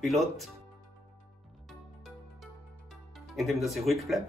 Pilot, indem dass ich ruhig bleibe.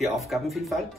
Die Aufgabenvielfalt,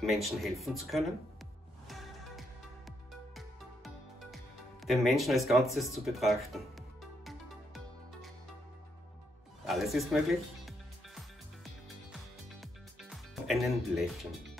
Menschen helfen zu können, den Menschen als Ganzes zu betrachten. Alles ist möglich. Einen Lächeln.